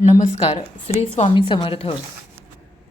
नमस्कार श्री स्वामी समर्थ.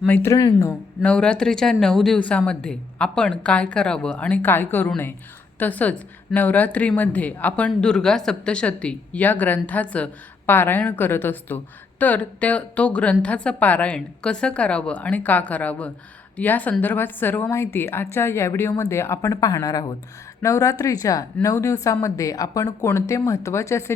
मैत्रिणींनो नवरात्रीच्या नऊ दिवसामध्ये आपण काय करावं आणि काय करू नये तसंच नवरात्रीमध्ये आपण दुर्गा सप्तशती या ग्रंथाचं पारायण करत असतो. तर त्या तो ग्रंथाचं पारायण कसं करावं आणि का करावं या संदर्भात सर्व माहिती आजच्या या व्हिडिओमध्ये आपण पाहणार आहोत. नवरात्रीच्या नऊ दिवसामध्ये आपण कोणते महत्त्वाचे असे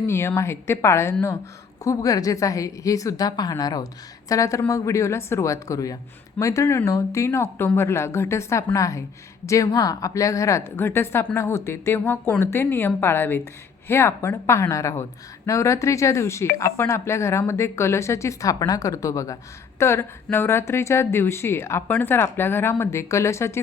नियम आहेत ते पाळणं खूप गरजेचं आहे हे सुद्धा पाहणार आहोत. चला तर मग व्हिडिओला सुरुवात करूया. मैत्रिणींनो तीन ऑक्टोंबरला घटस्थापना आहे. जेव्हा आपल्या घरात घटस्थापना होते तेव्हा कोणते नियम पाळावेत हे आपण पाहणार आहोत. नवरात्रीच्या दिवशी आपण आपल्या घरामध्ये कलशाची स्थापना करतो बघा. तर नवरात्रीच्या दिवशी आपण जर आपल्या घरामध्ये कलशाची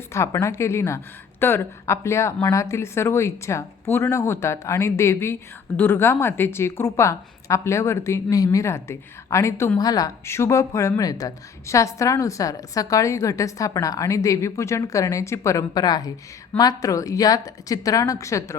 स्थापना केली ना तर आपल्या मनातील सर्व इच्छा पूर्ण होतात आणि देवी दुर्गा मातेची कृपा आपल्यावरती नेहमी राहते आणि तुम्हाला शुभ फळ मिळतात. शास्त्रानुसार सकाळी घटस्थापना आणि देवीपूजन करण्याची परंपरा आहे. मात्र यात चित्रा नक्षत्र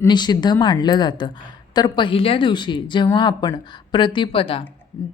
निषिद्ध मानलं जातं. तर पहिल्या दिवशी जेव्हा आपण प्रतिपदा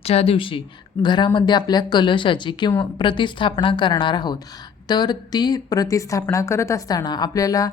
ज्या दिवशी घरामध्ये आपल्या कलशाची किंवा प्रतिस्थापना करणार आहोत तर ती प्रतिस्थापना करत असताना आपल्याला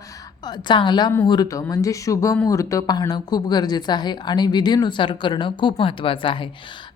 चांगला मुहूर्त म्हणजे शुभ मुहूर्त पाहणं खूप गरजेचं आहे आणि विधीनुसार करणं खूप महत्त्वाचं आहे.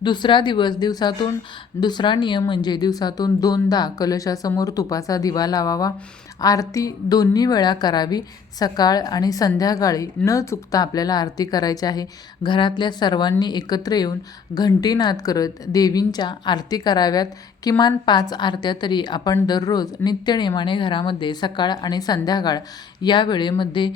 दुसरा दिवस दिवसातून दुसरा नियम म्हणजे दिवसातून दोनदा कलशासमोर तुपाचा दिवा लावावा. आरती दोन्ही वेळा करावी. सकाळ आणि संध्याकाळी न चुकता आपल्याला आरती करायची आहे. घरातल्या सर्वांनी एकत्र येऊन घंटीनाद करत देवींच्या आरती कराव्यात. किमान पाच आरत्या तरी आपण दररोज नित्यनेमाने घरामध्ये सकाळ आणि संध्याकाळ या वेळेमध्ये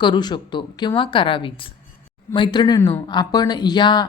करू शकतो किंवा करावीच. मैत्रिणींनो आपण या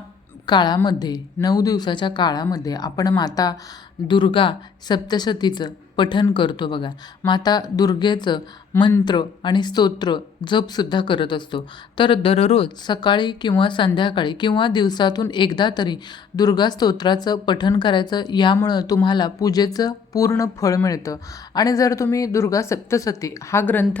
काळामध्ये नऊ दिवसाच्या काळामध्ये आपण माता दुर्गा सप्तशतीचं पठन करतो बघा. माता दुर्गेचं मंत्र आणि स्तोत्र जपसुद्धा करत असतो. तर दररोज सकाळी किंवा संध्याकाळी किंवा दिवसातून एकदा तरी दुर्गा स्तोत्राचं पठन करायचं यामुळं तुम्हाला पूजेचं पूर्ण फळ मिळतं. आणि जर तुम्ही दुर्गा सप्तसती हा ग्रंथ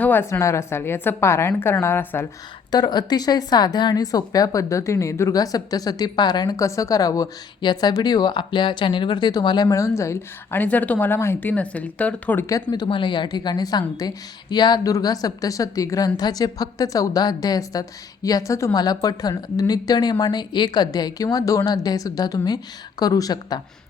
वाचणार असाल याचं पारायण करणार असाल तर अतिशय साध्या आणि सोप्या पद्धतीने दुर्गा सप्तसती पारायण कसं करावं याचा व्हिडिओ आपल्या चॅनेलवरती तुम्हाला मिळून जाईल. आणि जर तुम्हाला माहिती नसेल तर थोडक्यात मी तुम्हाला या ठिकाणी सांगते. या दुर्गा सप्तशती ग्रंथाचे फक्त चौदा अध्याय असतात. याचं तुम्हाला पठण नित्यनियमाने एक अध्याय किंवा दोन अध्यायसुद्धा तुम्ही करू शकता.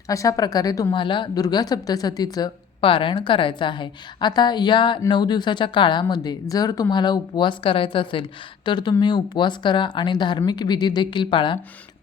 अशा प्रकारे तुम्हाला दुर्गा सप्तशतीचं पारायण करायचं आहे. आता या नऊ दिवसाच्या काळामध्ये जर तुम्हाला उपवास करायचा असेल तर तुम्ही उपवास करा आणि धार्मिक विधी देखील पाळा.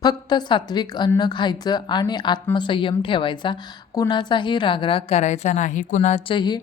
फक्त सात्विक अन्न खायचं आणि आत्मसंयम ठेवायचा. कुणाचाही रागराग करायचा नाही. कुणाचंही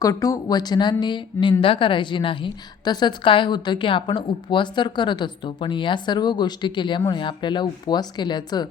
कटू वचनांनी निंदा करायची नाही तसंच काय होतं की आपण उपवास तर करत असतो पण या सर्व गोष्टी केल्यामुळे आपल्याला उपवास केल्याचं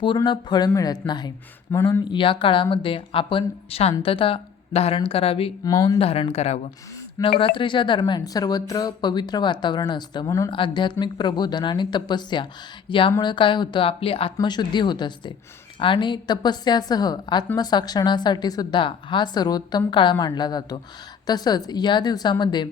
पूर्ण फळ मिळत नाही. म्हणून या काळामध्ये आपण शांतता धारण करावी मौन धारण करावं. नवरात्रीच्या दरम्यान सर्वत्र पवित्र वातावरण असतं म्हणून आध्यात्मिक प्रबोधन आणि तपस्या यामुळे काय होतं आपली आत्मशुद्धी होत असते. आणि तपस्यासह आत्मसाक्षणासाठी सुद्धा हा सर्वोत्तम काळ मानला जातो. तसंच या दिवसामध्ये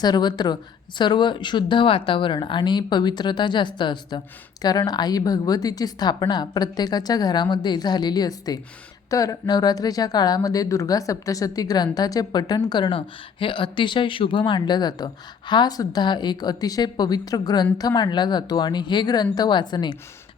सर्वत्र सर्व शुद्ध वातावरण आणि पवित्रता जास्त असतं. कारण आई भगवतीची स्थापना प्रत्येकाच्या घरामध्ये झालेली असते. तर नवरात्रीच्या काळामध्ये दुर्गा सप्तशती ग्रंथाचे पठण करणं हे अतिशय शुभ मानलं जातं. हा सुद्धा एक अतिशय पवित्र ग्रंथ मानला जातो आणि हे ग्रंथ वाचणे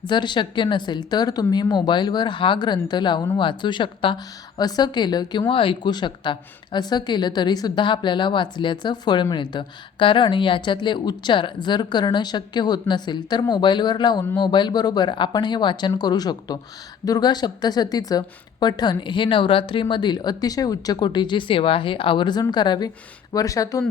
जर शक्य नसेल तर तुम्ही मोबाईलवर हा ग्रंथ लावून वाचू शकता असं केलं किंवा ऐकू शकता. असं केलं तरीसुद्धा आपल्याला वाचल्याचं फळ मिळतं. कारण याच्यातले उच्चार जर करणं शक्य होत नसेल तर मोबाईलवर लावून मोबाईलबरोबर आपण हे वाचन करू शकतो. दुर्गा सप्तशतीचं पठण हे नवरात्रीमधील अतिशय उच्च कोटीची सेवा आहे. आवर्जून करावी. वर्षातून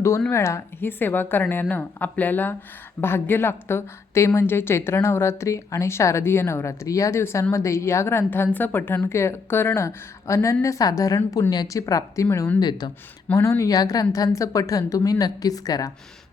दोन वेळा ही सेवा करण्यानं आपल्याला भाग्य लागतं. ते म्हणजे चैत्र नवरात्री आणि शारदीय नवरात्री. या दिवसांमध्ये या ग्रंथांचं पठण के करणं अनन्यसाधारण पुण्याची प्राप्ती मिळवून देतं. म्हणून या ग्रंथांचं पठण तुम्ही नक्कीच करा.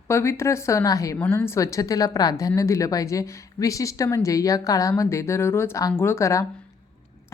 पवित्र सण आहे म्हणून स्वच्छतेला प्राधान्य दिलं पाहिजे. विशिष्ट म्हणजे या काळामध्ये दररोज आंघोळ करा.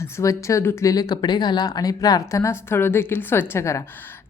स्वच्छ धुतलेले कपडे घाला आणि प्रार्थना स्थळं देखील स्वच्छ करा.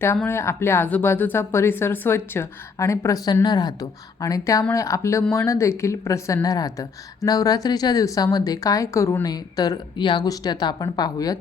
त्यामुळे आपल्या आजूबाजूचा परिसर स्वच्छ आणि प्रसन्न राहतो आणि त्यामुळे आपलं मन देखील प्रसन्न राहतं. नवरात्रीच्या दिवसामध्ये काय करू नये तर या गोष्टी आता आपण पाहूयात.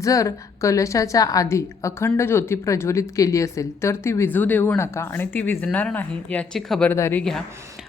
जर कलशाच्या आधी अखंड ज्योती प्रज्वलित केली असेल तर ती विजू देऊ नका आणि ती विजणार नाही याची खबरदारी घ्या.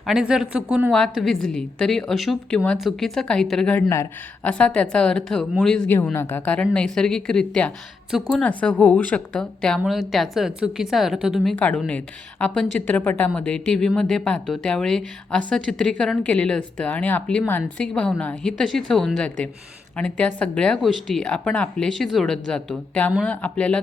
आणि जर चुकून वात विजली तरी अशुभ किंवा चुकीचं काहीतरी घडणार असा त्याचा अर्थ मुळीच घेऊ नका. कारण नैसर्गिकरित्या चुकून असं होऊ शकतं त्यामुळे त्याचं चुकीचा अर्थ तुम्ही काढू नयेत आपण चित्रपटामध्ये टी व्हीमध्ये पाहतो त्यावेळी असं चित्रीकरण केलेलं असतं आणि आपली मानसिक भावना ही तशीच होऊन जाते. आणि त्या सगळ्या गोष्टी आपण आपल्याशी जोडत जातो. त्यामुळं आपल्याला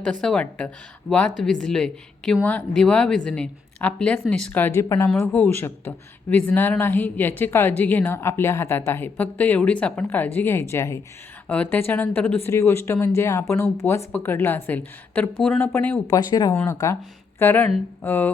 तसं वाटतं वात विजलं आहे किंवा दिवा विजणे आपल्याच निष्काळजीपणामुळे होऊ शकतं. विजणार नाही याची काळजी घेणं आपल्या हातात आहे. फक्त एवढीच आपण काळजी घ्यायची आहे. त्याच्यानंतर दुसरी गोष्ट म्हणजे आपण उपवास पकडला असेल तर पूर्णपणे उपाशी राहू नका. कारण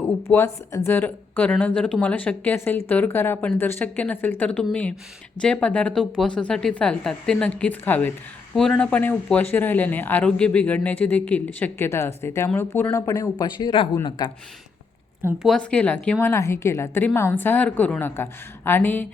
उपवास जर करणं जर तुम्हाला शक्य असेल तर करा पण जर शक्य नसेल तर तुम्ही जे पदार्थ उपवासासाठी चालतात ते नक्कीच खावेत. पूर्णपणे उपवाशी राहिल्याने आरोग्य बिघडण्याची देखील शक्यता असते. त्यामुळे पूर्णपणे उपाशी राहू नका. उपवास केला किंवा नाही केला तरी मांसाहार करू नका. आणि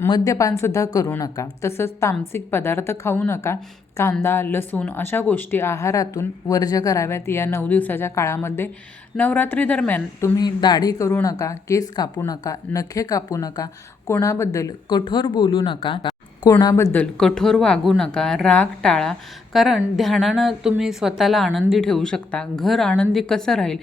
मद्यपानसुद्धा करू नका. तसंच तामसिक पदार्थ खाऊ नका. कांदा लसूण अशा गोष्टी आहारातून वर्ज कराव्यात या नऊ दिवसाच्या काळामध्ये. नवरात्री दरम्यान तुम्ही दाढी करू नका केस कापू नका नखे कापू नका कोणाबद्दल कठोर बोलू नका. कोणाबद्दल कठोर वागू नका राग टाळा. कारण ध्यानानं तुम्ही स्वतःला आनंदी ठेवू शकता. घर आनंदी कसं राहील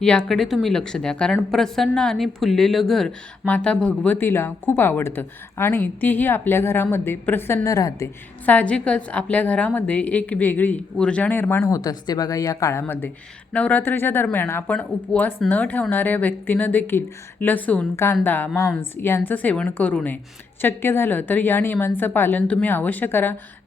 याकडे तुम्ही लक्ष द्या. कारण प्रसन्न आणि फुललेलं घर माता भगवतीला खूप आवडतं आणि तीही आपल्या घरामध्ये प्रसन्न राहते. साहजिकच आपल्या घरामध्ये एक वेगळी ऊर्जा निर्माण होत असते बघा या काळामध्ये. नवरात्रीच्या दरम्यान आपण उपवास न ठेवणाऱ्या व्यक्तीनं देखील लसूण कांदा मांस यांचं सेवन करू नये. शक्य झालं तर या नियमांचं पालन तुम्ही अवश्य करा.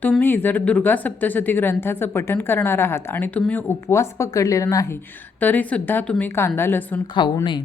तुम्ही जर दुर्गा सप्तशती ग्रंथाचं पठण करणार आहात आणि तुम्ही उपवास पकडलेला नाही तरीसुद्धा तुम्ही कांदा लसूण खाऊ नये.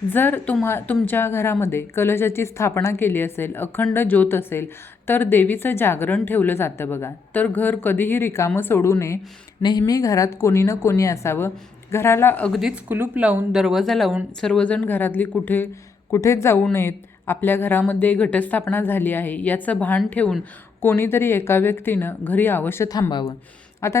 जर तुम्हा तुमच्या घरामध्ये कलशाची स्थापना केली असेल अखंड ज्योत असेल तर देवीचं जागरण ठेवलं जातं बघा. तर घर कधीही रिकामं सोडू नये. नेहमी घरात कोणी ना कोणी असावं. घराला अगदीच कुलूप लावून दरवाजा लावून सर्वजण घरातली कुठे कुठेच जाऊ नयेत. आपल्या घरामध्ये घटस्थापना झाली आहे याचं भान ठेवून कोणीतरी एका व्यक्तीनं घरी अवश्य थांबावं. आता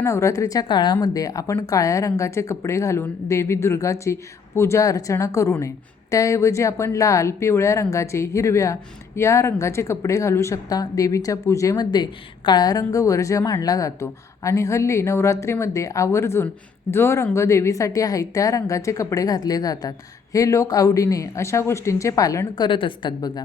नवरात्रीच्या काळामध्ये आपण काळ्या रंगाचे कपडे घालून देवी दुर्गाची पूजा अर्चना करू नये. त्याऐवजी आपण लाल पिवळ्या रंगाचे हिरव्या या रंगाचे कपडे घालू शकता. देवीच्या पूजेमध्ये काळा रंग वर्ज मानला जातो आणि हल्ली नवरात्रीमध्ये आवर्जून जो रंग देवीसाठी आहे त्या रंगाचे कपडे घातले जातात. हे लोक आवडीने अशा गोष्टींचे पालन करत असतात बघा.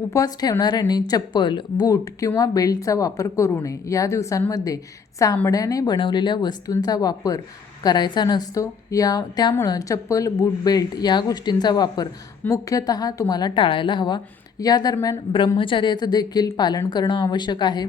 उपवास ठेवणाऱ्यांनी चप्पल बूट किंवा बेल्टचा वापर करू नये. या दिवसांमध्ये चामड्याने बनवलेल्या वस्तूंचा वापर करायचा नसतो. या त्यामुळं चप्पल बूट बेल्ट या गोष्टींचा वापर मुख्यतः तुम्हाला टाळायला हवा. या दरम्यान ब्रह्मचर्याचं देखील पालन करणं आवश्यक आहे.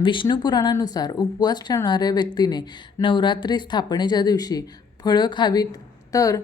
विष्णू पुराणानुसार उपवास ठेवणाऱ्या व्यक्तीने नवरात्री स्थापनेच्या दिवशी फळं खावीत तर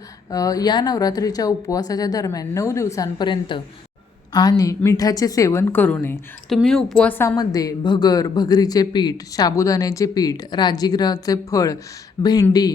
या नवरात्रीच्या उपवासाच्या दरम्यान नऊ दिवसांपर्यंत आणि मिठाचे सेवन करू नये. तुम्ही उपवासामध्ये भगर भगरीचे पीठ साबुदाण्याचे पीठ राजीगराचे फळ भेंडी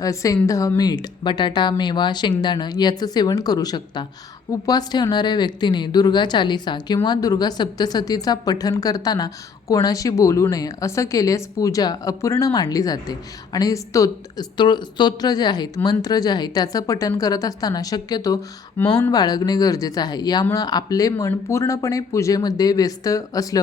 सेंध मीठ बटाटा मेवा शेंगदाणं याचं सेवन करू शकता. उपवास ठेवणाऱ्या व्यक्तीने दुर्गा चालिसा किंवा दुर्गा सप्तसतीचा पठन करताना कोणाशी बोलू नये असं केल्यास पूजा अपूर्ण मानली जाते. आणि स्तोत स्तो स्तोत्र जे आहेत मंत्र जे आहेत त्याचं पठन करत असताना शक्यतो मौन बाळगणे गरजेचं आहे. यामुळं आपले मन पूर्णपणे पूजेमध्ये व्यस्त असलं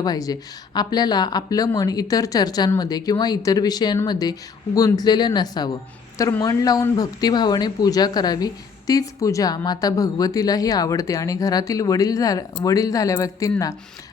पाहिजे. आपल्याला आपलं मन इतर चर्चांमध्ये किंवा इतर विषयांमध्ये गुंतलेलं नसावं. तर मन लावून भक्तिभावाने पूजा करावी. तीच पूजा माता भगवतीलाही आवडते आणि घरातील वडील झा वडील झाल्या व्यक्तींना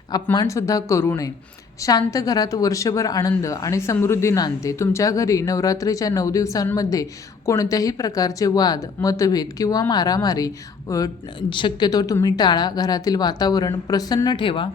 अपमानसुद्धा करू नये. शांत घरात वर्षभर आनंद आणि समृद्धी नांदते. तुमच्या घरी नवरात्रीच्या नऊ दिवसांमध्ये कोणत्याही प्रकारचे वाद मतभेद किंवा मारामारी शक्यतो तुम्ही टाळा. घरातील वातावरण प्रसन्न ठेवा.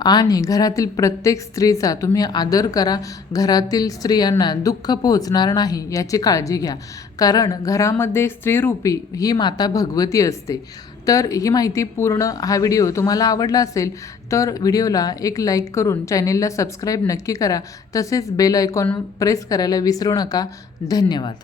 आणि घरातील प्रत्येक स्त्रीचा तुम्ही आदर करा. घरातील स्त्रियांना दुःख पोहोचणार नाही याची काळजी घ्या. कारण घरामध्ये स्त्रीरूपी ही माता भगवती असते. तर ही माहिती पूर्ण हा व्हिडिओ तुम्हाला आवडला असेल तर व्हिडिओला एक लाईक करून चॅनेलला सबस्क्राईब नक्की करा. तसेच बेल आयकॉन प्रेस करायला विसरू नका. धन्यवाद.